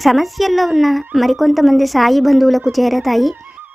సమస్యల్లో ఉన్న మరికొంతమంది సాయి బంధువులకు చేరతాయి.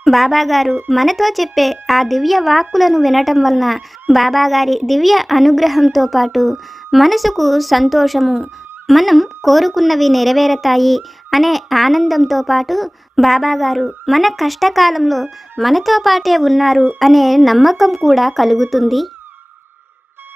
బాబాగారు మనతో చెప్పే ఆ దివ్య వాక్కులను వినటం వలన బాబాగారి దివ్య అనుగ్రహంతో పాటు మనసుకు సంతోషము మనం కోరుకున్నవి నెరవేరతాయి అనే ఆనందంతో పాటు బాబాగారు మన కష్టకాలంలో మనతో పాటే ఉన్నారు అనే నమ్మకం కూడా కలుగుతుంది.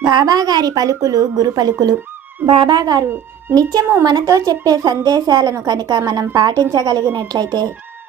బాబాగారి పలుకులు గురు పలుకులు. బాబాగారు నిత్యము మనతో చెప్పే సందేశాలను కనుక మనం పాటించగలిగినట్లయితే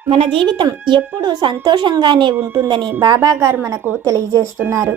మన జీవితం ఎప్పుడూ సంతోషంగానే ఉంటుందని బాబాగారు మనకు తెలియజేస్తున్నారు.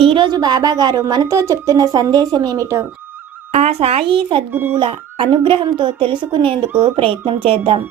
ఈరోజు బాబాగారు మనతో చెప్తున్న సందేశం ఏమిటో ఆ సాయి సద్గురువుల అనుగ్రహంతో తెలుసుకునేందుకు ప్రయత్నం చేద్దాం.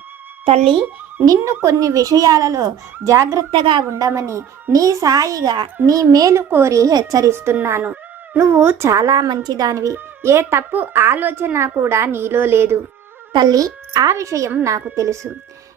తల్లి నిన్ను కొన్ని విషయాలలో జాగ్రత్తగా ఉండమని నీ సాయిగా నీ మేలు కోరి హెచ్చరిస్తున్నాను. నువ్వు చాలా మంచిదానివి. ఏ తప్పు ఆలోచన కూడా నీలో లేదు. తల్లి ఆ విషయం నాకు తెలుసు.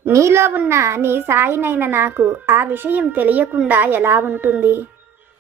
నీలో ఉన్న నీ సాయినైన నాకు ఆ విషయం తెలియకుండా ఎలా ఉంటుంది?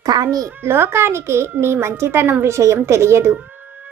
కానీ లోకానికి నీ మంచితనం విషయం తెలియదు.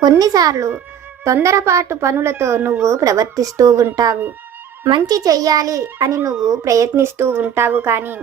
కొన్నిసార్లు తొందరపాటు పనులతో నువ్వు ప్రవర్తిస్తూ ఉంటావు. మంచి చెయ్యాలి అని నువ్వు ప్రయత్నిస్తూ ఉంటావు కానీ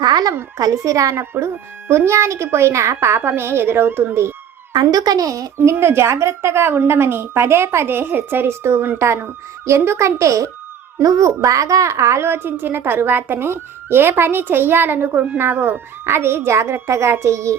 కాలం కలిసి రానప్పుడు పుణ్యానికి పోయిన పాపమే ఎదురవుతుంది. అందుకనే నిన్ను జాగ్రత్తగా ఉండమని పదే పదే హెచ్చరిస్తూ ఉంటాను. ఎందుకంటే నువ్వు బాగా ఆలోచించిన తరువాతనే ఏ పని చెయ్యాలనుకుంటున్నావో అది జాగ్రత్తగా చెయ్యి.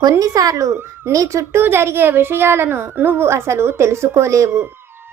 కొన్నిసార్లు నీ చుట్టూ జరిగే విషయాలను నువ్వు అసలు తెలుసుకోలేవు.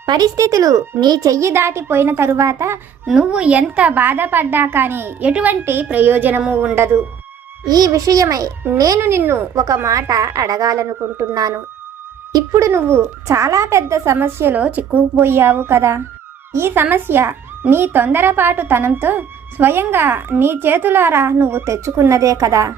పరిస్థితులు నీ చెయ్యి దాటిపోయిన తరువాత నువ్వు ఎంత బాధపడ్డా కానీ ఎటువంటి ప్రయోజనము ఉండదు. ఈ విషయమై నేను నిన్ను ఒక మాట అడగాలనుకుంటున్నాను. ఇప్పుడు నువ్వు చాలా పెద్ద సమస్యలో చిక్కుకుపోయావు కదా. ఈ సమస్య నీ తొందరపాటు తనంతో స్వయంగా నీ చేతులారా నువ్వు తెచ్చుకున్నదే కదా.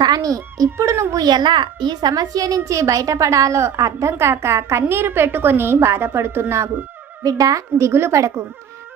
కానీ ఇప్పుడు నువ్వు ఎలా ఈ సమస్య నుంచి బయటపడాలో అర్థం కాక కన్నీరు పెట్టుకొని బాధపడుతున్నావు? బిడ్డ దిగులు పడకు.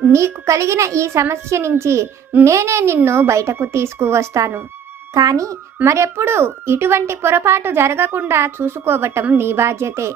నీకు కలిగిన ఈ సమస్య నుంచి నేనే నిన్ను బయటకు తీసుకువస్తాను. కానీ మరెప్పుడు ఇటువంటి పొరపాటు జరగకుండా చూసుకోవటం నీ బాధ్యతే.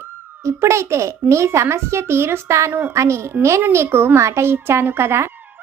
ఇప్పుడైతే నీ సమస్య తీరుస్తాను అని నేను నీకు మాట ఇచ్చాను కదా.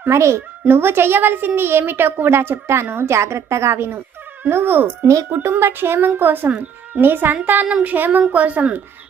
మరి నువ్వు చెయ్యవలసింది ఏమిటో కూడా చెప్తాను జాగ్రత్తగా విను. నువ్వు నీ కుటుంబ క్షేమం కోసం నీ సంతానం క్షేమం కోసం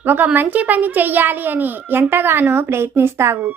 ఒక మంచి పని చెయ్యాలి అని ఎంతగానో ప్రయత్నిస్తావు.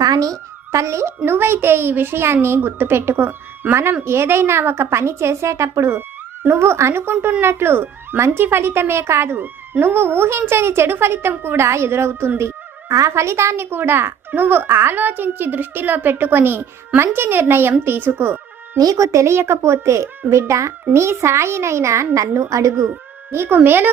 కానీ తల్లి నువ్వైతే ఈ విషయాన్ని గుర్తుపెట్టుకో. మనం ఏదైనా ఒక పని చేసేటప్పుడు నువ్వు అనుకుంటున్నట్లు మంచి ఫలితమే కాదు నువ్వు ఊహించని చెడు ఫలితం కూడా ఎదురవుతుంది. ఆ ఫలితాన్ని కూడా నువ్వు ఆలోచించి దృష్టిలో పెట్టుకొని మంచి నిర్ణయం తీసుకో. నీకు తెలియకపోతే బిడ్డ నీ సాయినైనా నన్ను అడుగు. నీకు మేలు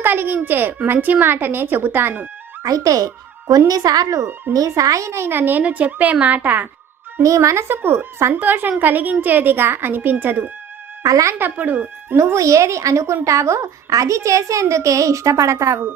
కలిగించే మంచి మాటనే చెబుతాను. అయితే కొన్నిసార్లు నీ సాయినైనా నేను చెప్పే మాట నీ మనసుకు సంతోషం కలిగించేదిగా అనిపించదు. అలాంటప్పుడు నువ్వు ఏది అనుకుంటావో అది చేసేందుకే ఇష్టపడతావు.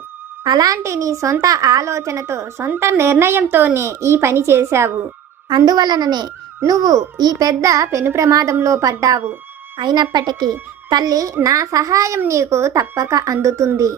అలాంటి నీ సొంత ఆలోచనతో సొంత నిర్ణయంతోనే ఈ పని చేశావు. అందువలననే నువ్వు ఈ పెద్ద పెను ప్రమాదంలో పడ్డావు. అయినప్పటికీ తల్లి నా సహాయం నీకు తప్పక అందుతుంది.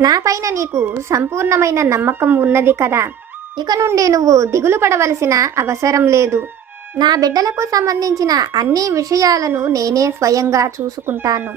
నాపైన నీకు సంపూర్ణమైన నమ్మకం ఉన్నది కదా. ఇక నుండి నువ్వు దిగులు పడవలసిన అవసరం లేదు. నా బిడ్డలకు సంబంధించిన అన్ని విషయాలను నేనే స్వయంగా చూసుకుంటాను.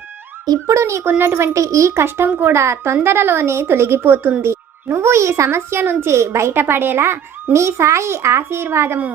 ఇప్పుడు నీకున్నటువంటి ఈ కష్టం కూడా తొందరలోనే తొలగిపోతుంది. నువ్వు ఈ సమస్య నుంచి బయటపడేలా నీ సాయి ఆశీర్వాదము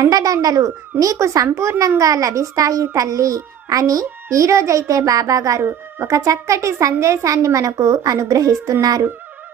అండదండలు నీకు సంపూర్ణంగా లభిస్తాయి తల్లి అని ఈరోజైతే బాబాగారు ఒక చక్కటి సందేశాన్ని మనకు అనుగ్రహిస్తున్నారు.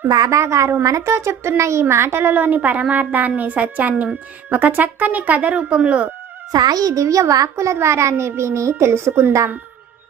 బాబా గారు మనతో చెప్తున్న ఈ మాటలలోని పరమార్థాన్ని సత్యాన్ని ఒక చక్కని కథ రూపంలో సాయి దివ్య వాక్కుల ద్వారానే విని తెలుసుకుందాం.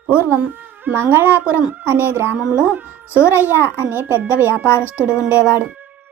పూర్వం మంగళాపురం అనే గ్రామంలో సూరయ్య అనే పెద్ద వ్యాపారస్తుడు ఉండేవాడు.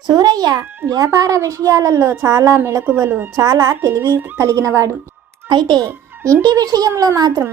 సూరయ్య వ్యాపార విషయాలలో చాలా మెలకువలు చాలా తెలివి కలిగినవాడు. అయితే ఇంటి విషయంలో మాత్రం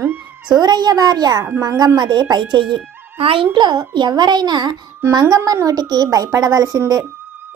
సూరయ్య భార్య మంగమ్మదే పై చెయ్యి ఆ ఇంట్లో ఎవరైనా మంగమ్మ నోటికి భయపడవలసిందే.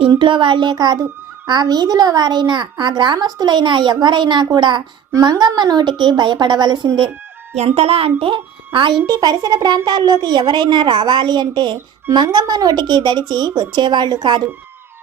ఇంట్లో వాళ్ళే కాదు ఆ వీధిలో వారైనా ఆ గ్రామస్తులైనా ఎవరైనా కూడా మంగమ్మ నోటికి భయపడవలసిందే. ఎంతలా అంటే ఆ ఇంటి పరిసర ప్రాంతాల్లోకి ఎవరైనా రావాలి అంటే మంగమ్మ నోటికి దడిచి వచ్చేవాళ్ళు కాదు.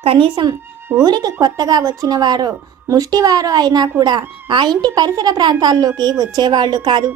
కనీసం ఊరికి కొత్తగా వచ్చినవారో ముష్టివారో అయినా కూడా ఆ ఇంటి పరిసర ప్రాంతాల్లోకి వచ్చేవాళ్ళు కాదు.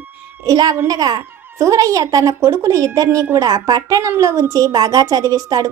ఇలా ఉండగా సూరయ్య తన కొడుకులు ఇద్దరినీ కూడా పట్టణంలో ఉంచి బాగా చదివిస్తాడు.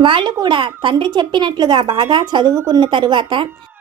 వాళ్ళు కూడా తండ్రి చెప్పినట్లుగా బాగా చదువుకున్న తరువాత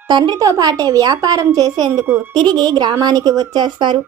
తండ్రితో పాటే వ్యాపారం చేసేందుకు తిరిగి గ్రామానికి వచ్చేస్తారు.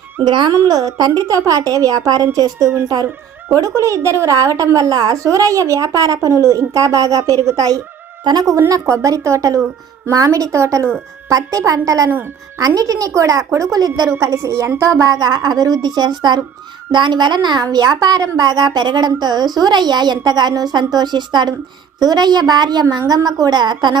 గ్రామంలో తండ్రితో పాటే వ్యాపారం చేస్తూ ఉంటారు. కొడుకులు ఇద్దరు రావటం వల్ల సూరయ్య వ్యాపార పనులు ఇంకా బాగా పెరుగుతాయి. తనకు ఉన్న కొబ్బరి తోటలు మామిడి తోటలు పత్తి పంటలను అన్నిటినీ కూడా కొడుకులిద్దరూ కలిసి ఎంతో బాగా అభివృద్ధి చేస్తారు. దాని వలన వ్యాపారం బాగా పెరగడంతో సూరయ్య ఎంతగానో సంతోషిస్తాడు. సూరయ్య భార్య మంగమ్మ కూడా తన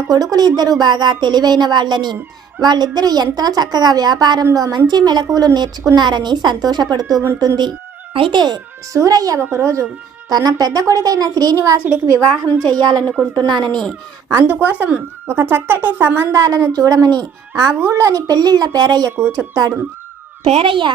కొడుకులు ఇద్దరు బాగా తెలివైన వాళ్ళని వాళ్ళిద్దరూ ఎంతో చక్కగా వ్యాపారంలో మంచి మెలకువలు నేర్చుకున్నారని సంతోషపడుతూ ఉంటుంది. అయితే సూరయ్య ఒకరోజు తన పెద్ద కొడుకైన శ్రీనివాసుడికి వివాహం చేయాలనుకుంటున్నానని అందుకోసం ఒక చక్కటి సంబంధాలను చూడమని ఆ ఊళ్ళోని పెళ్ళిళ్ళ పేరయ్యకు చెప్తాడు. పేరయ్య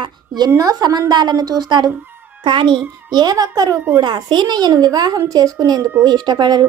ఎన్నో సంబంధాలను చూస్తాడు. కానీ ఏ ఒక్కరూ కూడా సీనయ్యను వివాహం చేసుకునేందుకు ఇష్టపడరు.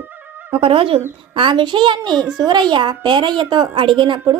ఒకరోజు ఆ విషయాన్ని సూరయ్య పేరయ్యతో అడిగినప్పుడు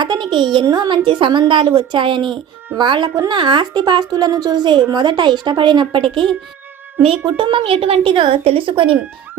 అతనికి ఎన్నో మంచి సంబంధాలు వచ్చాయని వాళ్ళకున్న ఆస్తిపాస్తులను చూసి మొదట ఇష్టపడినప్పటికీ మీ కుటుంబం ఎటువంటిదో తెలుసుకొని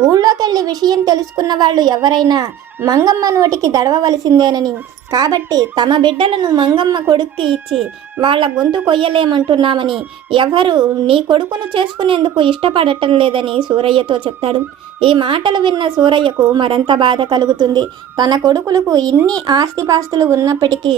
ఊళ్ళోకెళ్ళి విషయం తెలుసుకున్న వాళ్ళు ఎవరైనా మంగమ్మ నోటికి దడవవలసిందేనని. కాబట్టి తమ బిడ్డలను మంగమ్మ కొడుక్కి ఇచ్చి వాళ్ళ గొంతు కొయ్యలేమంటున్నామని ఎవరు నీ కొడుకును చేసుకునేందుకు ఇష్టపడటం లేదని సూరయ్యతో చెప్తాడు. ఈ మాటలు విన్న సూరయ్యకు మరంత బాధ కలుగుతుంది. తన కొడుకులకు ఇన్ని ఆస్తిపాస్తులు ఉన్నప్పటికీ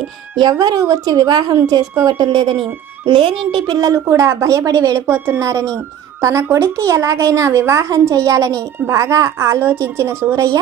ఎవ్వరూ వచ్చి వివాహం చేసుకోవటం లేదని లేనింటి పిల్లలు కూడా భయపడి వెళ్ళిపోతున్నారని తన కొడుక్కి ఎలాగైనా వివాహం చేయాలని బాగా ఆలోచించిన సూరయ్య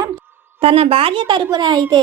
తన భార్య తరపున అయితే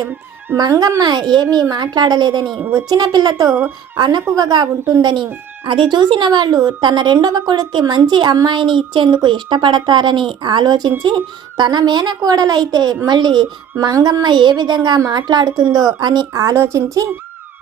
మంగమ్మ ఏమీ మాట్లాడలేదని వచ్చిన పిల్లతో అనకువగా ఉంటుందని అది చూసిన వాళ్ళు తన రెండవ కొడుక్కి మంచి అమ్మాయిని ఇచ్చేందుకు ఇష్టపడతారని ఆలోచించి తన మేనకోడలైతే మళ్ళీ మంగమ్మ ఏ విధంగా మాట్లాడుతుందో అని ఆలోచించి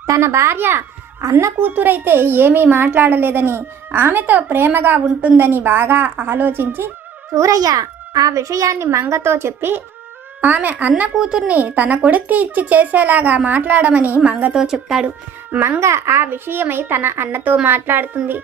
తన భార్య అన్న కూతురైతే ఏమీ మాట్లాడలేదని ఆమెతో ప్రేమగా ఉంటుందని బాగా ఆలోచించి సూరయ్య ఆ విషయాన్ని మంగతో చెప్పి ఆమె అన్న కూతుర్ని తన కొడుక్కి ఇచ్చి చేసేలాగా మాట్లాడమని మంగతో చెప్తాడు. మంగ ఆ విషయమై తన అన్నతో మాట్లాడుతుంది.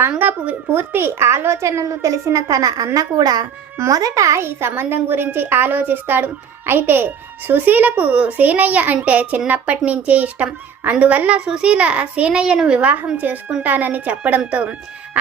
మంగ పూర్తి ఆలోచనలు తెలిసిన తన అన్న కూడా మొదట ఈ సంబంధం గురించి ఆలోచిస్తాడు. అయితే సుశీలకు సీనయ్య అంటే చిన్నప్పటి నుంచే ఇష్టం. అందువల్ల సుశీల సీనయ్యను వివాహం చేసుకుంటానని చెప్పడంతో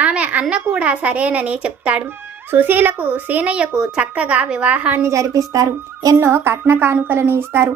ఆమె అన్న కూడా సరేనని చెప్తాడు. సుశీలకు సీనయ్యకు చక్కగా వివాహాన్ని జరిపిస్తారు. ఎన్నో కట్న కానుకలను ఇస్తారు.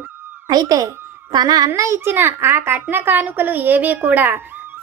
అయితే తన అన్న ఇచ్చిన ఆ కట్న కానుకలు ఏవి కూడా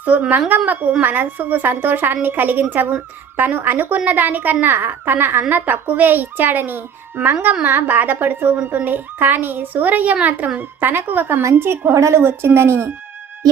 సు మంగమ్మకు మనసుకు సంతోషాన్ని కలిగించవు. తను అనుకున్న దానికన్నా తన అన్న తక్కువే ఇచ్చాడని మంగమ్మ బాధపడుతూ ఉంటుంది. కానీ సూరయ్య మాత్రం తనకు ఒక మంచి కోడలు వచ్చిందని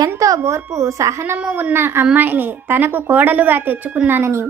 ఎంతో ఓర్పు సహనము ఉన్న అమ్మాయిని తనకు కోడలుగా తెచ్చుకున్నానని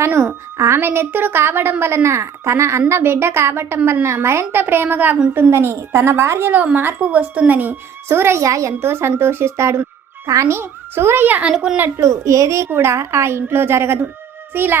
తను ఆమె నెత్తురు కావడం వలన తన అన్న బిడ్డ కావటం వలన మరింత ప్రేమగా ఉంటుందని తన భార్యలో మార్పు వస్తుందని సూరయ్య ఎంతో సంతోషిస్తాడు. కానీ సూరయ్య అనుకున్నట్లు ఏదీ కూడా ఆ ఇంట్లో జరగదు. శీల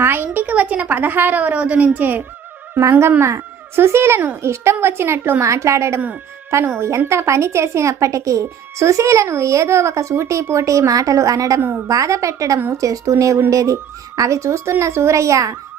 ఆ ఇంటికి వచ్చిన పదహారవ రోజు నుంచే మంగమ్మ సుశీలను ఇష్టం వచ్చినట్లు మాట్లాడడము తను ఎంత పని చేసినప్పటికీ సుశీలను ఏదో ఒక సూటిపోటి మాటలు అనడము బాధ పెట్టడము చేస్తూనే ఉండేది. అవి చూస్తున్న సూరయ్య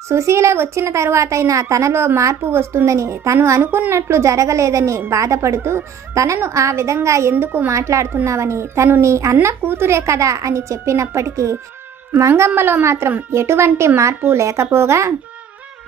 సుశీల వచ్చిన తరువాతైనా తనలో మార్పు వస్తుందని తను అనుకున్నట్లు జరగలేదని బాధపడుతూ తనను ఆ విధంగా ఎందుకు మాట్లాడుతున్నావని తను నీ అన్న కూతురే కదా అని చెప్పినప్పటికీ మంగమ్మలో మాత్రం ఎటువంటి మార్పు లేకపోగా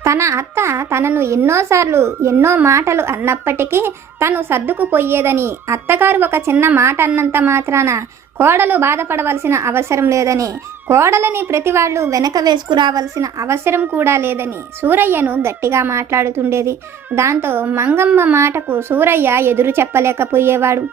తన అత్త తనను ఎన్నోసార్లు ఎన్నో మాటలు అన్నప్పటికీ తను సర్దుకుపోయేదని అత్తగారు ఒక చిన్న మాట అన్నంత మాత్రాన కోడలు బాధపడవలసిన అవసరం లేదని కోడలని ప్రతివాళ్ళు వెనక వేసుకురావలసిన అవసరం కూడా లేదని సూరయ్యను గట్టిగా మాట్లాడుతుండేది. దాంతో మంగమ్మ మాటకు సూరయ్య ఎదురు చెప్పలేకపోయేవాడు.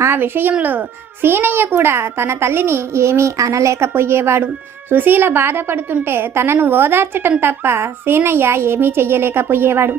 ఆ విషయంలో సీనయ్య కూడా తన తల్లిని ఏమీ అనలేకపోయేవాడు. సుశీల బాధపడుతుంటే తనను ఓదార్చటం తప్ప సీనయ్య ఏమీ చెయ్యలేకపోయేవాడు.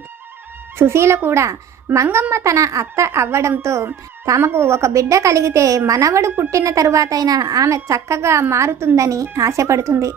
సుశీల కూడా మంగమ్మ తన అత్త అవ్వడంతో తమకు ఒక బిడ్డ కలిగితే మనవడు పుట్టిన తరువాతైనా ఆమె చక్కగా మారుతుందని ఆశపడుతుంది.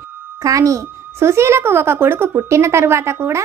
కానీ సుశీలకు ఒక కొడుకు పుట్టిన తరువాత కూడా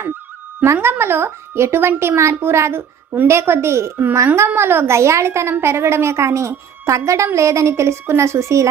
మంగమ్మలో ఎటువంటి మార్పు రాదు. ఉండే కొద్దీ మంగమ్మలో గయ్యాళితనం పెరగడమే కానీ తగ్గడం లేదని తెలుసుకున్న సుశీల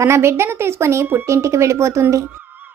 తన బిడ్డను తీసుకొని పుట్టింటికి వెళ్ళిపోతుంది.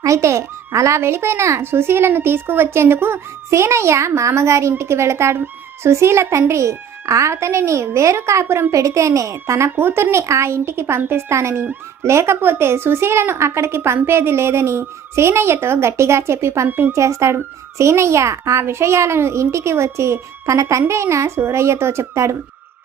అయితే అలా వెళ్ళిపోయిన సుశీలను తీసుకువచ్చేందుకు సీనయ్య మామగారింటికి వెళతాడు. సుశీల తండ్రి అతనిని వేరు కాపురం పెడితేనే తన కూతుర్ని ఆ ఇంటికి పంపిస్తానని లేకపోతే సుశీలను అక్కడికి పంపేది లేదని సీనయ్యతో గట్టిగా చెప్పి పంపించేస్తాడు. సీనయ్య ఆ విషయాలను ఇంటికి వచ్చి తన తండ్రి అయిన సూరయ్యతో చెప్తాడు.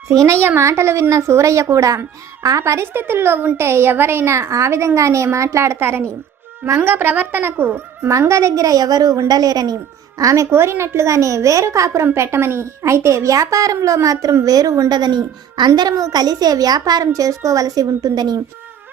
సీనయ్య మాటలు విన్న సూరయ్య కూడా ఆ పరిస్థితుల్లో ఉంటే ఎవరైనా ఆ విధంగానే మాట్లాడతారని మంగ ప్రవర్తనకు మంగ దగ్గర ఎవరూ ఉండలేరని ఆమె కోరినట్లుగానే వేరు కాపురం పెట్టమని అయితే వ్యాపారంలో మాత్రం వేరు ఉండదని అందరము కలిసే వ్యాపారం చేసుకోవలసి ఉంటుందని.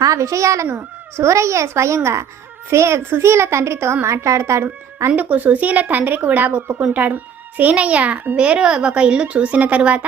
ఆ విషయాలను సూరయ్య స్వయంగా సే- సుశీల తండ్రితో మాట్లాడతాడు. అందుకు సుశీల తండ్రి కూడా ఒప్పుకుంటాడు. సీనయ్య వేరు ఒక ఇల్లు చూసిన తరువాత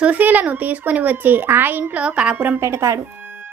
సుశీలను తీసుకుని వచ్చి ఆ ఇంట్లో కాపురం పెడతాడు.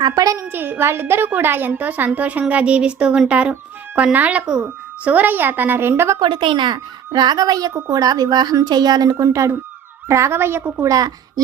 అప్పటి నుంచి వాళ్ళిద్దరూ కూడా ఎంతో సంతోషంగా జీవిస్తూ ఉంటారు. కొన్నాళ్ళకు సూరయ్య తన రెండవ కొడుకైన రాఘవయ్యకు కూడా వివాహం చేయాలనుకుంటాడు. రాఘవయ్యకు కూడా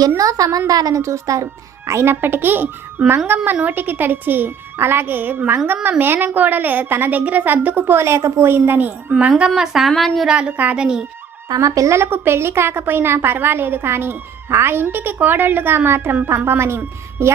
ఎన్నో సంబంధాలను చూస్తారు. అయినప్పటికీ మంగమ్మ నోటికి తడిచి అలాగే మంగమ్మ మేనకోడలే తన దగ్గర సర్దుకుపోలేకపోయిందని మంగమ్మ సామాన్యురాలు కాదని తమ పిల్లలకు పెళ్ళి కాకపోయినా పర్వాలేదు కానీ ఆ ఇంటికి కోడళ్ళుగా మాత్రం పంపమని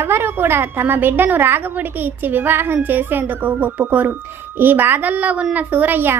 ఎవ్వరూ కూడా తమ బిడ్డను రాఘవుడికి ఇచ్చి వివాహం చేసేందుకు ఒప్పుకోరు. ఈ బాధల్లో ఉన్న సూరయ్య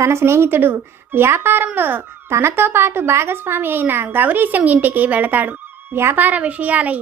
తన స్నేహితుడు వ్యాపారంలో తనతో పాటు భాగస్వామి అయిన గౌరీశం ఇంటికి వెళతాడు. వ్యాపార విషయాలై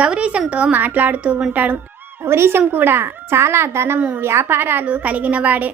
గౌరీశంతో మాట్లాడుతూ ఉంటాడు. గౌరీశం కూడా చాలా ధనము వ్యాపారాలు కలిగినవాడే.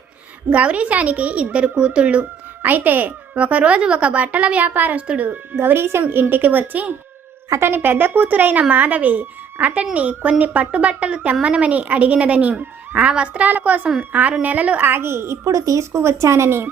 గౌరీశానికి ఇద్దరు కూతుళ్ళు. అయితే ఒకరోజు ఒక బట్టల వ్యాపారస్తుడు గౌరీశం ఇంటికి వచ్చి అతని పెద్ద కూతురైన మాధవి అతన్ని కొన్ని పట్టుబట్టలు తెమ్మనమని అడిగినదని ఆ వస్త్రాల కోసం ఆరు నెలలు ఆగి ఇప్పుడు తీసుకువచ్చానని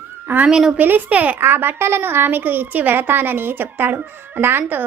ఆమెను పిలిస్తే ఆ బట్టలను ఆమెకు ఇచ్చి వెళతానని చెప్తాడు. దాంతో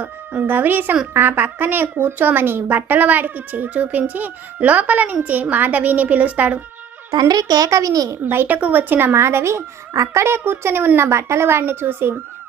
గౌరీశం ఆ పక్కనే కూర్చోమని బట్టల వాడికి చేయి చూపించి లోపల నుంచి మాధవిని పిలుస్తాడు. తండ్రి కేక విని బయటకు వచ్చిన మాధవి అక్కడే కూర్చొని ఉన్న బట్టల వాడిని చూసి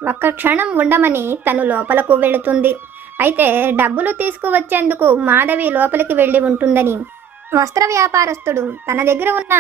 ఒక్క క్షణం ఉండమని తను లోపలకు వెళుతుంది. అయితే డబ్బులు తీసుకువచ్చేందుకు మాధవి లోపలికి వెళ్ళి ఉంటుందని. వస్త్ర వ్యాపారస్తుడు తన దగ్గర ఉన్న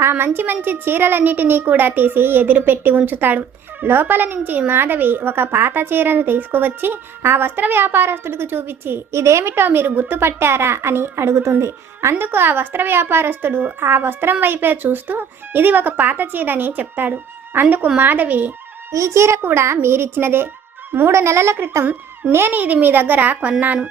ఆ మంచి మంచి చీరలన్నిటినీ కూడా తీసి ఎదురు పెట్టి ఉంచుతాడు. లోపల నుంచి మాధవి ఒక పాత చీరను తీసుకువచ్చి ఆ వస్త్ర వ్యాపారస్తుడికి చూపించి ఇదేమిటో మీరు గుర్తుపట్టారా? అని అడుగుతుంది. అందుకు ఆ వస్త్ర వ్యాపారస్తుడు ఆ వస్త్రం వైపే చూస్తూ ఇది ఒక పాత చీరని చెప్తాడు. అందుకు మాధవి ఈ చీర కూడా మీరిచ్చినదే. మూడు నెలల క్రితం నేను ఇది మీ దగ్గర కొన్నాను.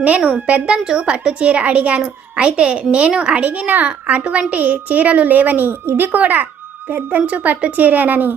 నేను పెద్దంచు పట్టు చీర అడిగాను. అయితే నేను అడిగిన అటువంటి చీరలు లేవని ఇది కూడా పెద్దంచు పట్టు చీరేనని.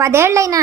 పదేళ్ళైనా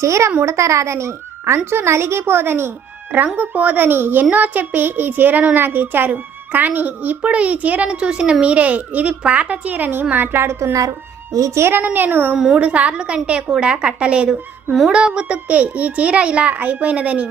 చీర ముడత రాదని అంచు నలిగిపోదని రంగు పోదని ఎన్నో చెప్పి ఈ చీరను నాకు ఇచ్చారు. కానీ ఇప్పుడు ఈ చీరను చూసిన మీరే ఇది పాత చీరని మాట్లాడుతున్నారు. ఈ చీరను నేను మూడు సార్లు కంటే కూడా కట్టలేదు. మూడో ఉతుక్కే ఈ చీర ఇలా అయిపోయినదని.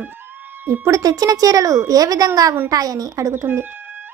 ఇప్పుడు తెచ్చిన చీరలు ఏ విధంగా ఉంటాయని అడుగుతుంది.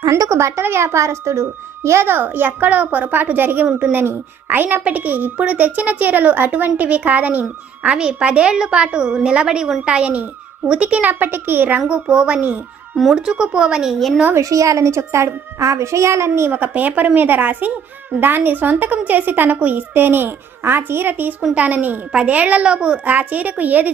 అందుకు బట్టల వ్యాపారస్తుడు ఏదో ఎక్కడో పొరపాటు జరిగి ఉంటుందని అయినప్పటికీ ఇప్పుడు తెచ్చిన చీరలు అటువంటివి కాదని అవి పదేళ్ళ పాటు నిలబడి ఉంటాయని ఉతికినప్పటికీ రంగు పోవని ముడుచుకుపోవని ఎన్నో విషయాలను చెప్తాడు. ఆ విషయాలన్నీ ఒక పేపరు మీద రాసి దాన్ని సొంతకం చేసి తనకు ఇస్తేనే ఆ చీర తీసుకుంటానని పదేళ్ళలోపు ఆ చీరకు ఏది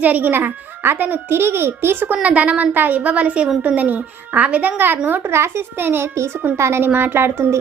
జరిగినా అతను తిరిగి తీసుకున్న ధనమంతా ఇవ్వవలసి ఉంటుందని ఆ విధంగా నోటు రాసిస్తేనే తీసుకుంటానని మాట్లాడుతుంది.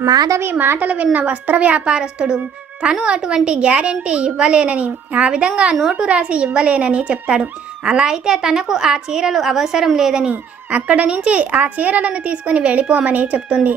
మాధవి మాటలు విన్న వస్త్ర వ్యాపారస్తుడు తను అటువంటి గ్యారెంటీ ఇవ్వలేనని ఆ విధంగా నోటు రాసి ఇవ్వలేనని చెప్తాడు. అలా అయితే తనకు ఆ చీరలు అవసరం లేదని. అక్కడ నుంచి ఆ చీరలను తీసుకుని వెళ్ళిపోమని చెప్తుంది.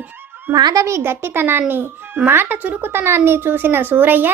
మాధవి గట్టితనాన్ని మాట చురుకుతనాన్ని చూసిన సూరయ్య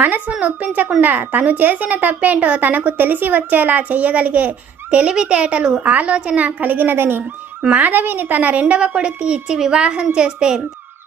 మనసు నొప్పించకుండా తను చేసిన తప్పేంటో తనకు తెలిసి వచ్చేలా చేయగలిగే తెలివితేటలు ఆలోచన కలిగినదని. మాధవిని తన రెండవ కొడుక్కి ఇచ్చి వివాహం చేస్తే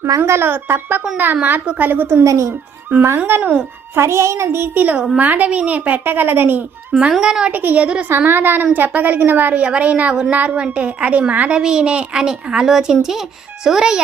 మంగలో తప్పకుండా మార్పు కలుగుతుందని. మంగను సరి అయిన రీతిలో మాధవినే పెట్టగలదని మంగ నోటికి ఎదురు సమాధానం చెప్పగలిగిన వారు ఎవరైనా ఉన్నారు అంటే అది మాధవీనే అని ఆలోచించి సూరయ్య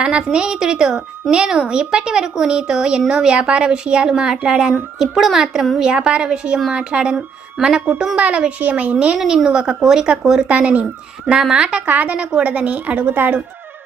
తన స్నేహితుడితో నేను ఇప్పటి వరకు నీతో ఎన్నో వ్యాపార విషయాలు మాట్లాడాను. ఇప్పుడు మాత్రం వ్యాపార విషయం మాట్లాడను. మన కుటుంబాల విషయమై నేను నిన్ను ఒక కోరిక కోరుతానని నా మాట కాదనకూడదని అడుగుతాడు.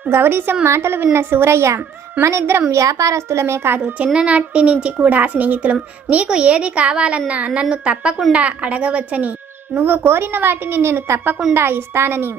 గౌరీశం మాటలు విన్న సూరయ్య మనిద్దరం వ్యాపారస్తులమే కాదు చిన్ననాటి నుంచి కూడా స్నేహితులం. నీకు ఏది కావాలన్నా నన్ను తప్పకుండా అడగవచ్చని. నువ్వు కోరిన వాటిని నేను తప్పకుండా ఇస్తానని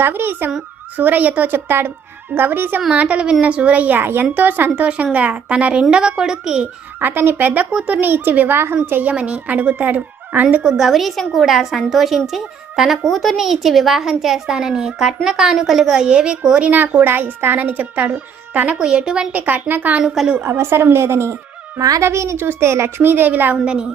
గౌరీశం సూరయ్యతో చెప్తాడు. గౌరీశం మాటలు విన్న సూరయ్య ఎంతో సంతోషంగా తన రెండవ కొడుక్కి అతని పెద్ద కూతుర్ని ఇచ్చి వివాహం చెయ్యమని అడుగుతాడు. అందుకు గౌరీశం కూడా సంతోషించి తన కూతుర్ని ఇచ్చి వివాహం చేస్తానని కట్న కానుకలుగా ఏవి కోరినా కూడా ఇస్తానని చెప్తాడు. తనకు ఎటువంటి కట్న కానుకలు అవసరం లేదని మాధవిని చూస్తే లక్ష్మీదేవిలా ఉందని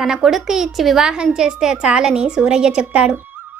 తన కొడుక్కి ఇచ్చి వివాహం చేస్తే చాలని సూరయ్య చెప్తాడు.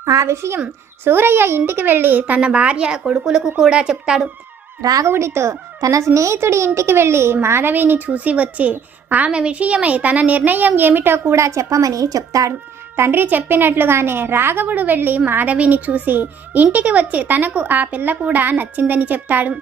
ఆ విషయం సూరయ్య ఇంటికి వెళ్ళి తన భార్య కొడుకులకు కూడా చెప్తాడు. రాఘవుడితో తన స్నేహితుడి ఇంటికి వెళ్ళి మాధవిని చూసి వచ్చి ఆమె విషయమై తన నిర్ణయం ఏమిటో కూడా చెప్పమని చెప్తాడు తండ్రి చెప్పినట్లుగానే రాఘవుడు వెళ్ళి మాధవిని చూసి ఇంటికి వచ్చి తనకు ఆ పిల్ల కూడా నచ్చిందని చెప్తాడు.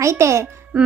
అయితే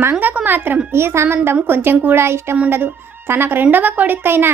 మంగకు మాత్రం ఈ సంబంధం కొంచెం కూడా ఇష్టం ఉండదు. తనకు రెండవ కొడుకైనా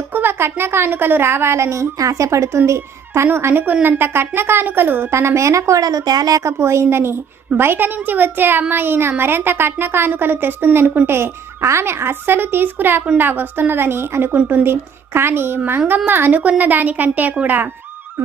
ఎక్కువ కట్న కానుకలు రావాలని ఆశపడుతుంది. తను అనుకున్నంత కట్న కానుకలు తన మేనకోడలు తేలేకపోయిందని బయట నుంచి వచ్చే అమ్మాయిన మరింత కట్న కానుకలు తెస్తుందనుకుంటే ఆమె అస్సలు తీసుకురాకుండా వస్తున్నదని అనుకుంటుంది. కానీ మంగమ్మ అనుకున్న దానికంటే కూడా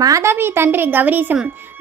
మాధవి తండ్రి గౌరీశం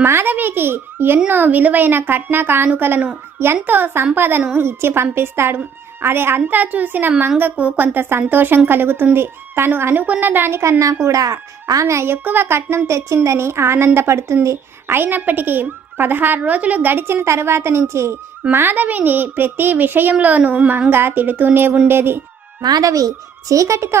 మాధవికి ఎన్నో విలువైన కట్న కానుకలను ఎంతో సంపదను ఇచ్చి పంపిస్తాడు. అది అంతా చూసిన మంగకు కొంత సంతోషం కలుగుతుంది. తను అనుకున్న దానికన్నా కూడా ఆమె ఎక్కువ కట్నం తెచ్చిందని ఆనందపడుతుంది. అయినప్పటికీ పదహారు రోజులు గడిచిన తర్వాత నుంచి మాధవిని ప్రతి విషయంలోనూ మంగ తిడుతూనే ఉండేది. మాధవి చీకటితో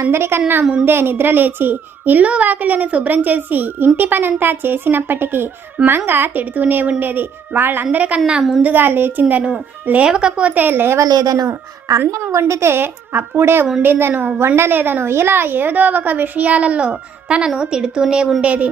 అందరికన్నా ముందే నిద్రలేచి ఇల్లు వాకిళ్ళను శుభ్రం చేసి ఇంటి పనంతా చేసినప్పటికీ మంగ తిడుతూనే ఉండేది. వాళ్ళందరికన్నా ముందుగా లేచిందను లేవకపోతే లేవలేదను. అన్నం వండితే అప్పుడే వండిందను వండలేదను. ఇలా ఏదో ఒక విషయాలలో తనను తిడుతూనే ఉండేది.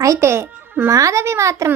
అయితే మాధవి మాత్రం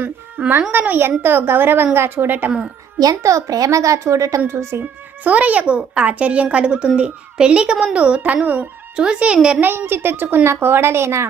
మంగను ఎంతో గౌరవంగా చూడటము ఎంతో ప్రేమగా చూడటం చూసి సూరయ్యకు ఆశ్చర్యం కలుగుతుంది. పెళ్ళికి ముందు తను చూసి నిర్ణయించి తెచ్చుకున్న కోడలేనా?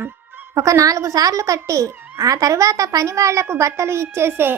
ఒక నాలుగు సార్లు కట్టి ఆ తర్వాత పని వాళ్ళకు బట్టలు ఇచ్చేసే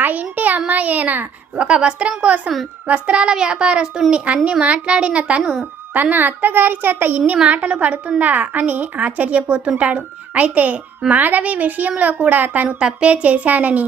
ఆ ఇంటి అమ్మాయేనా? ఒక వస్త్రం కోసం వస్త్రాల వ్యాపారస్తుణ్ణి అన్ని మాట్లాడిన తను తన అత్తగారి చేత ఇన్ని మాటలు పడుతుందా అని ఆశ్చర్యపోతుంటాడు. అయితే మాధవి విషయంలో కూడా తను తప్పే చేశానని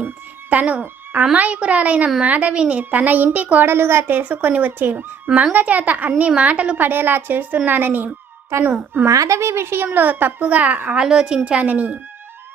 తను అమాయకురాలైన మాధవిని తన ఇంటి కోడలుగా తీసుకొని వచ్చి మంగ చేత అన్ని మాటలు పడేలా చేస్తున్నానని తను మాధవి విషయంలో తప్పుగా ఆలోచించానని.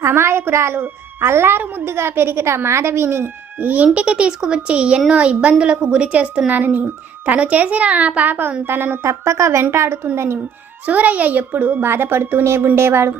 అమాయకురాలు అల్లారు ముద్దుగా పెరిగిన మాధవిని ఈ ఇంటికి తీసుకువచ్చి ఎన్నో ఇబ్బందులకు గురి చేస్తున్నానని తను చేసిన ఆ పాపం తనను తప్పక వెంటాడుతుందని సూరయ్య ఎప్పుడు బాధపడుతూనే ఉండేవాడు.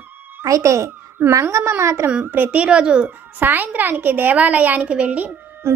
అయితే మంగమ్మ మాత్రం ప్రతిరోజు సాయంత్రానికి దేవాలయానికి వెళ్ళి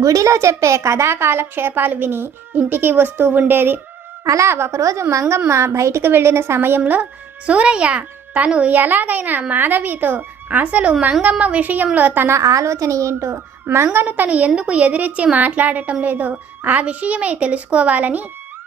గుడిలో చెప్పే కథా కాలక్షేపాలు విని ఇంటికి వస్తూ ఉండేది. అలా ఒకరోజు మంగమ్మ బయటికి వెళ్ళిన సమయంలో సూరయ్య తను ఎలాగైనా మాధవితో అసలు మంగమ్మ విషయంలో తన ఆలోచన ఏంటో మంగను తను ఎందుకు ఎదిరించి మాట్లాడటం లేదో ఆ విషయమై తెలుసుకోవాలని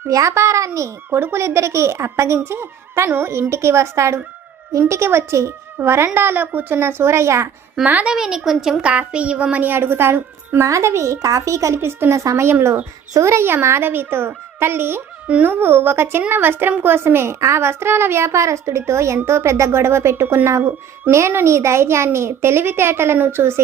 వ్యాపారాన్ని కొడుకులిద్దరికీ అప్పగించి తను ఇంటికి వస్తాడు. ఇంటికి వచ్చి వరండాలో కూర్చున్న సూరయ్య మాధవిని కొంచెం కాఫీ ఇవ్వమని అడుగుతాడు. మాధవి కాఫీ కల్పిస్తున్న సమయంలో సూరయ్య మాధవితో తల్లి నువ్వు ఒక చిన్న వస్త్రం కోసమే ఆ వస్త్రాల వ్యాపారస్తుడితో ఎంతో పెద్ద గొడవ పెట్టుకున్నావు. నేను నీ ధైర్యాన్ని తెలివితేటలను చూసి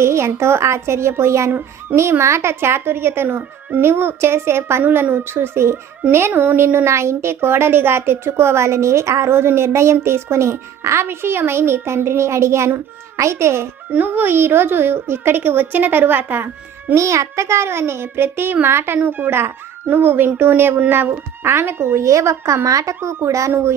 ఎంతో ఆశ్చర్యపోయాను. నీ మాట చాతుర్యతను నువ్వు చేసే పనులను చూసి నేను నిన్ను నా ఇంటి కోడలిగా తెచ్చుకోవాలని ఆ రోజు నిర్ణయం తీసుకుని ఆ విషయమై నీ తండ్రిని అడిగాను. అయితే నువ్వు ఈరోజు ఇక్కడికి వచ్చిన తరువాత నీ అత్తగారు అనే ప్రతి మాటను కూడా నువ్వు వింటూనే ఉన్నావు. ఆమెకు ఏ ఒక్క మాటకు కూడా నువ్వు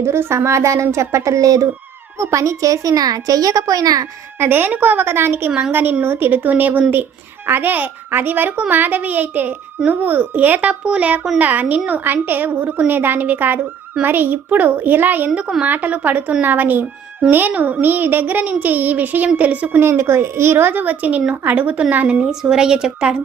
ఎదురు సమాధానం చెప్పటం లేదు. నువ్వు పని చేసినా చెయ్యకపోయినా అదేనుకో ఒకదానికి మంగ నిన్ను తిడుతూనే ఉంది. అదే అది వరకు మాధవి అయితే నువ్వు ఏ తప్పు లేకుండా నిన్ను అంటే ఊరుకునేదానివి కాదు. మరి ఇప్పుడు ఇలా ఎందుకు మాటలు పడుతున్నావని? నేను నీ దగ్గర నుంచి ఈ విషయం తెలుసుకునేందుకు ఈరోజు వచ్చి నిన్ను అడుగుతున్నానని సూరయ్య చెప్తాడు.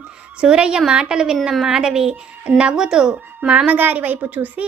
సూరయ్య మాటలు విన్న మాధవి నవ్వుతూ మామగారి వైపు చూసి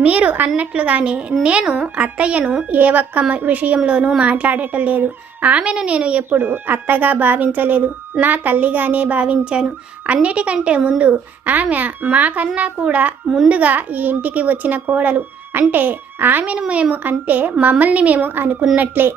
మీరు అన్నట్లుగానే నేను అత్తయ్యను ఏ ఒక్క విషయంలోనూ మాట్లాడటం లేదు. ఆమెను నేను ఎప్పుడు అత్తగా భావించలేదు. నా తల్లిగానే భావించాను. అన్నిటికంటే ముందు ఆమె మాకన్నా కూడా ముందుగా ఈ ఇంటికి వచ్చిన కోడలు. అంటే ఆమెను మేము అంటే మమ్మల్ని మేము అనుకున్నట్లే.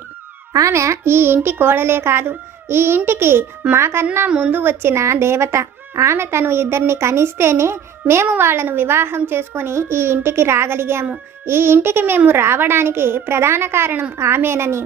ఆమె ఈ ఇంటి కోడలే కాదు. ఈ ఇంటికి మాకన్నా ముందు వచ్చిన దేవత. ఆమె తను ఇద్దరిని కనిస్తేనే మేము వాళ్ళను వివాహం చేసుకొని ఈ ఇంటికి రాగలిగాము. ఈ ఇంటికి మేము రావడానికి ప్రధాన కారణం ఆమెనని.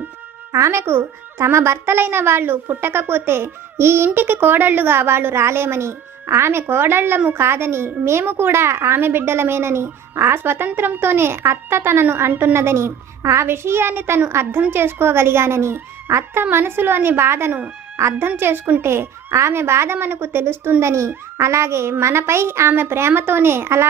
ఆమెకు తమ భర్తలైన వాళ్ళు పుట్టకపోతే ఈ ఇంటికి కోడళ్ళుగా వాళ్ళు రాలేమని. ఆమె కోడళ్ళము కాదని మేము కూడా ఆమె బిడ్డలమేనని ఆ స్వతంత్రంతోనే అత్త తనను అంటున్నదని ఆ విషయాన్ని తను అర్థం చేసుకోగలిగానని అత్త మనసులోని బాధను అర్థం చేసుకుంటే ఆమె బాధ మనకు తెలుస్తుందని అలాగే మనపై ఆమె ప్రేమతోనే అలా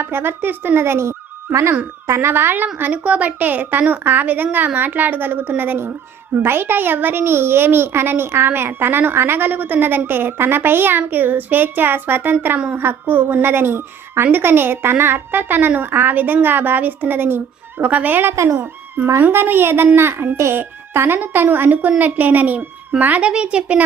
ప్రవర్తిస్తున్నదని మనం తన వాళ్ళం అనుకోబట్టే తను ఆ విధంగా మాట్లాడగలుగుతున్నదని. బయట ఎవ్వరిని ఏమి అనని ఆమె తనను అనగలుగుతున్నదంటే తనపై ఆమెకి స్వేచ్ఛ స్వతంత్రము హక్కు ఉన్నదని. అందుకనే తన అత్త తనను ఆ విధంగా భావిస్తున్నదని. ఒకవేళ తను మంగను ఏదన్నా అంటే తనను తను అనుకున్నట్లేనని మాధవి చెప్పిన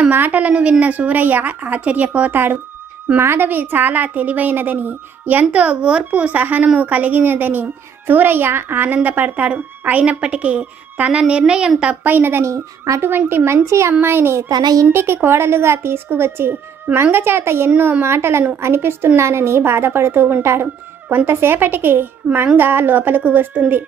మాటలను విన్న సూరయ్య ఆశ్చర్యపోతాడు. మాధవి చాలా తెలివైనదని ఎంతో ఓర్పు సహనము కలిగినదని సూరయ్య ఆనందపడతాడు. అయినప్పటికీ తన నిర్ణయం తప్పైనదని అటువంటి మంచి అమ్మాయిని తన ఇంటికి కోడలుగా తీసుకువచ్చి మంగచేత ఎన్నో మాటలను అనిపిస్తున్నానని బాధపడుతూ ఉంటాడు. కొంతసేపటికి మంగ లోపలకు వస్తుంది.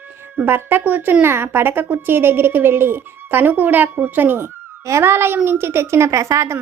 భర్త కూర్చున్న పడక కుర్చీ దగ్గరికి వెళ్ళి తను కూడా కూర్చొని దేవాలయం నుంచి తెచ్చిన ప్రసాదం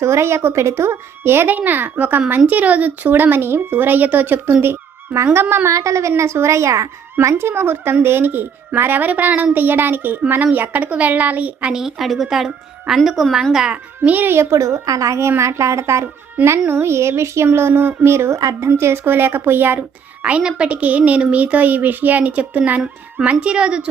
సూరయ్యకు పెడుతూ ఏదైనా ఒక మంచి రోజు చూడమని సూరయ్యతో చెప్తుంది. మంగమ్మ మాటలు విన్న సూరయ్య మంచి ముహూర్తం దేనికి? మరెవరి ప్రాణం తీయడానికి మనం ఎక్కడికి వెళ్ళాలి? అని అడుగుతాడు. అందుకు మంగ మీరు ఎప్పుడు అలాగే మాట్లాడతారు. నన్ను ఏ విషయంలోనూ మీరు అర్థం చేసుకోలేకపోయారు. అయినప్పటికీ నేను మీతో ఈ విషయాన్ని చెప్తున్నాను. మంచి రోజు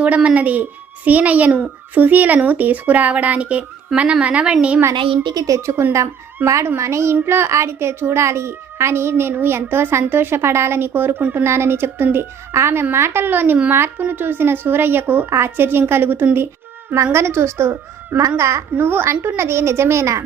చూడమన్నది సీనయ్యను సుశీలను తీసుకురావడానికే. మన మనవణ్ణి మన ఇంటికి తెచ్చుకుందాం. వాడు మన ఇంట్లో ఆడితే చూడాలి అని నేను ఎంతో సంతోషపడాలని కోరుకుంటున్నానని చెప్తుంది. ఆమె మాటల్లోని మార్పును చూసిన సూరయ్యకు ఆశ్చర్యం కలుగుతుంది. మంగను చూస్తూ మంగ నువ్వు అంటున్నది నిజమేనా?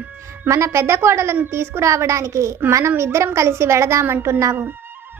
మన పెద్ద కోడలను తీసుకురావడానికి మనం ఇద్దరం కలిసి వెళదామంటున్నావు.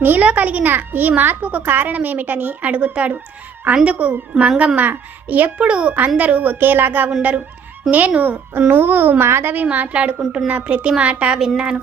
నీలో కలిగిన ఈ మార్పుకు కారణమేమిటని అడుగుతాడు. అందుకు మంగమ్మ ఎప్పుడు అందరూ ఒకేలాగా ఉండరు. నేను నువ్వు మాధవి మాట్లాడుకుంటున్న ప్రతి మాట విన్నాను.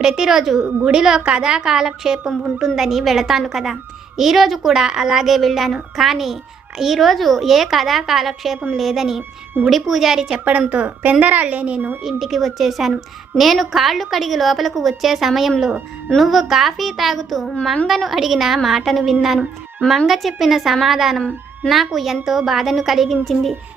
ప్రతిరోజు గుడిలో కథా కాలక్షేపం ఉంటుందని వెళతాను కదా. ఈరోజు కూడా అలాగే వెళ్ళాను. కానీ ఈరోజు ఏ కథా కాలక్షేపం లేదని గుడి పూజారి చెప్పడంతో పెందరాళ్ళే నేను ఇంటికి వచ్చేశాను. నేను కాళ్ళు కడిగి లోపలకు వచ్చే సమయంలో నువ్వు కాఫీ తాగుతూ మంగను అడిగిన మాటను విన్నాను. మంగ చెప్పిన సమాధానం నాకు ఎంతో బాధను కలిగించింది.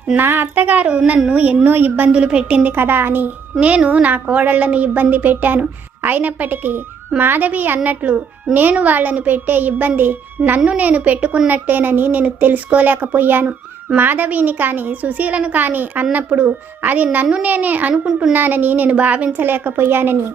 నా అత్తగారు నన్ను ఎన్నో ఇబ్బందులు పెట్టింది కదా అని. నేను నా కోడళ్ళను ఇబ్బంది పెట్టాను. అయినప్పటికీ మాధవి అన్నట్లు నేను వాళ్ళను పెట్టే ఇబ్బంది నన్ను నేను పెట్టుకున్నట్టేనని నేను తెలుసుకోలేకపోయాను. మాధవిని కానీ సుశీలను కానీ అన్నప్పుడు అది నన్ను నేనే అనుకుంటున్నానని నేను భావించలేకపోయానని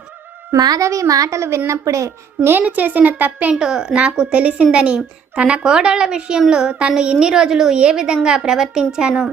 మాధవి మాటలు విన్నప్పుడే నేను చేసిన తప్పేంటో నాకు తెలిసిందని తన కోడళ్ళ విషయంలో తను ఇన్ని రోజులు ఏ విధంగా ప్రవర్తించానో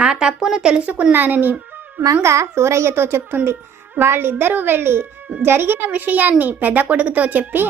ఆ తప్పును తెలుసుకున్నానని మంగ సూరయ్యతో చెప్తుంది. వాళ్ళిద్దరూ వెళ్ళి జరిగిన విషయాన్ని పెద్ద కొడుకుతో చెప్పి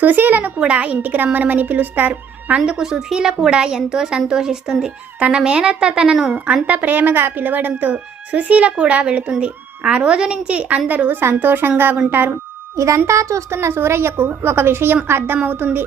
సుశీలను కూడా ఇంటికి రమ్మనమని పిలుస్తారు. అందుకు సుశీల కూడా ఎంతో సంతోషిస్తుంది. తన మేనత్త తనను అంత ప్రేమగా పిలవడంతో సుశీల కూడా వెళుతుంది. ఆ రోజు నుంచి అందరూ సంతోషంగా ఉంటారు. ఇదంతా చూస్తున్న సూరయ్యకు ఒక విషయం అర్థమవుతుంది.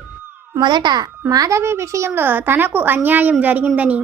మొదట మాధవి విషయంలో తనకు అన్యాయం జరిగిందని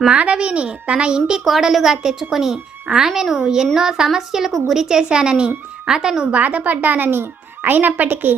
మాధవిని తన ఇంటి కోడలుగా తెచ్చుకొని ఆమెను ఎన్నో సమస్యలకు గురి చేశానని అతను బాధపడ్డానని అయినప్పటికీ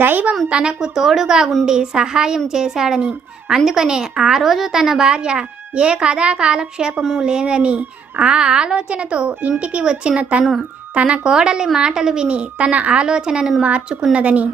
దైవం తనకు తోడుగా ఉండి సహాయం చేశాడని అందుకనే ఆ రోజు తన భార్య ఏ కథా కాలక్షేపము లేదని ఆ ఆలోచనతో ఇంటికి వచ్చిన తను తన కోడలి మాటలు విని తన ఆలోచనను మార్చుకున్నదని.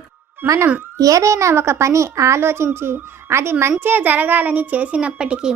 మనం ఏదైనా ఒక పని ఆలోచించి అది మంచే జరగాలని చేసినప్పటికీ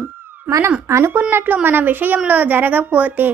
మనం అనుకున్నట్లు మన విషయంలో జరగకపోతే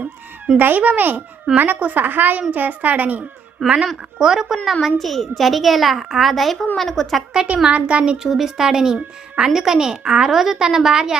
దైవమే మనకు సహాయం చేస్తాడని మనం కోరుకున్న మంచి జరిగేలా ఆ దైవం మనకు చక్కటి మార్గాన్ని చూపిస్తాడని. అందుకనే ఆ రోజు తన భార్య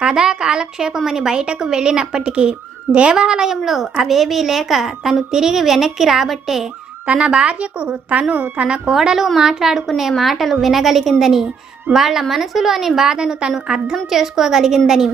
కథా కాలక్షేపమని బయటకు వెళ్ళినప్పటికీ దేవాలయంలో అవేవీ లేక తను తిరిగి వెనక్కి రాబట్టే తన భార్యకు తను తన కోడలు మాట్లాడుకునే మాటలు వినగలిగిందని వాళ్ళ మనసులోని బాధను తను అర్థం చేసుకోగలిగిందని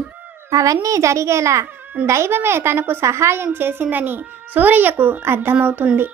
అవన్నీ జరిగేలా దైవమే తనకు సహాయం చేసిందని సూర్యకు అర్థమవుతుంది.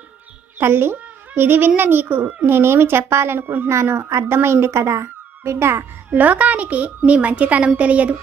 తల్లి ఇది విన్న నీకు నేనేమి చెప్పాలనుకుంటున్నానో అర్థమైంది కదా. బిడ్డ లోకానికి నీ మంచితనం తెలియదు.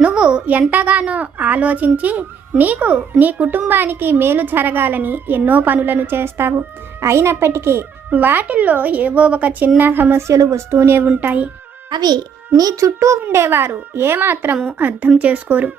నువ్వు ఎంతగానో ఆలోచించి నీకు నీ కుటుంబానికి మేలు జరగాలని ఎన్నో పనులను చేస్తావు. అయినప్పటికీ వాటిల్లో ఏవో ఒక చిన్న సమస్యలు వస్తూనే ఉంటాయి. అవి నీ చుట్టూ ఉండేవారు ఏమాత్రము అర్థం చేసుకోరు.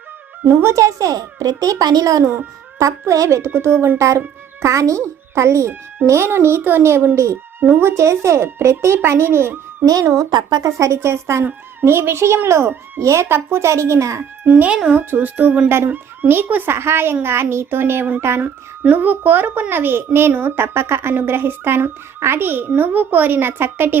నువ్వు చేసే ప్రతి పనిలోనూ తప్పే వెతుకుతూ ఉంటారు. కానీ తల్లి నేను నీతోనే ఉండి నువ్వు చేసే ప్రతి పనిని నేను తప్పక సరిచేస్తాను. నీ విషయంలో ఏ తప్పు జరిగినా నేను చూస్తూ ఉండను. నీకు సహాయంగా నీతోనే ఉంటాను. నువ్వు కోరుకున్నవి నేను తప్పక అనుగ్రహిస్తాను. అది నువ్వు కోరిన చక్కటి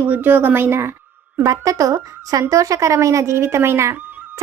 ఉద్యోగమైన భర్తతో సంతోషకరమైన జీవితమైన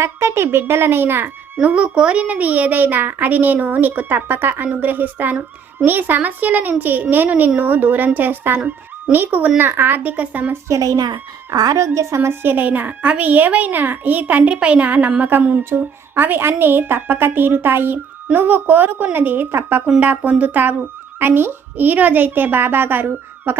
చక్కటి బిడ్డలనైనా నువ్వు కోరినది ఏదైనా అది నేను నీకు తప్పక అనుగ్రహిస్తాను. నీ సమస్యల నుంచి నేను నిన్ను దూరం చేస్తాను. నీకు ఉన్న ఆర్థిక సమస్యలైనా ఆరోగ్య సమస్యలైనా అవి ఏవైనా ఈ తండ్రి పైన నమ్మకం ఉంచు. అవి అన్నీ తప్పక తీరుతాయి. నువ్వు కోరుకున్నది తప్పకుండా పొందుతావు అని ఈరోజైతే బాబాగారు ఒక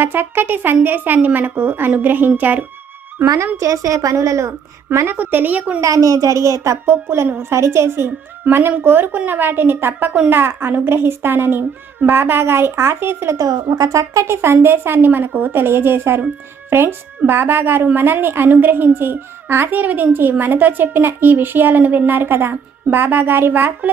చక్కటి సందేశాన్ని మనకు అనుగ్రహించారు. మనం చేసే పనులలో మనకు తెలియకుండానే జరిగే తప్పొప్పులను సరిచేసి మనం కోరుకున్న వాటిని తప్పకుండా అనుగ్రహిస్తానని బాబాగారి ఆశీస్సులతో ఒక చక్కటి సందేశాన్ని మనకు తెలియజేశారు. ఫ్రెండ్స్ బాబాగారు మనల్ని అనుగ్రహించి ఆశీర్వదించి మనతో చెప్పిన ఈ విషయాలను విన్నారు కదా. బాబాగారి వాక్కుల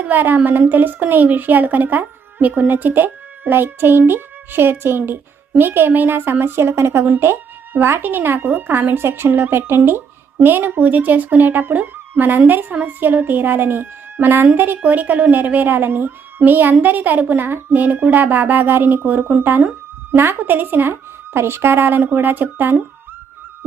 ద్వారా మనం తెలుసుకున్న ఈ విషయాలు కనుక మీకు నచ్చితే లైక్ చేయండి షేర్ చేయండి. మీకేమైనా సమస్యలు కనుక ఉంటే వాటిని నాకు కామెంట్ సెక్షన్లో పెట్టండి. నేను పూజ చేసుకునేటప్పుడు మనందరి సమస్యలు తీరాలని మన అందరి కోరికలు నెరవేరాలని మీ అందరి తరపున నేను కూడా బాబా గారిని కోరుకుంటాను. నాకు తెలిసిన పరిష్కారాలను కూడా చెప్తాను.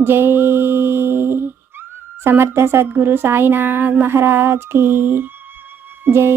జై సమర్థ సద్గురు సాయినాథ్ మహారాజ్కి జై.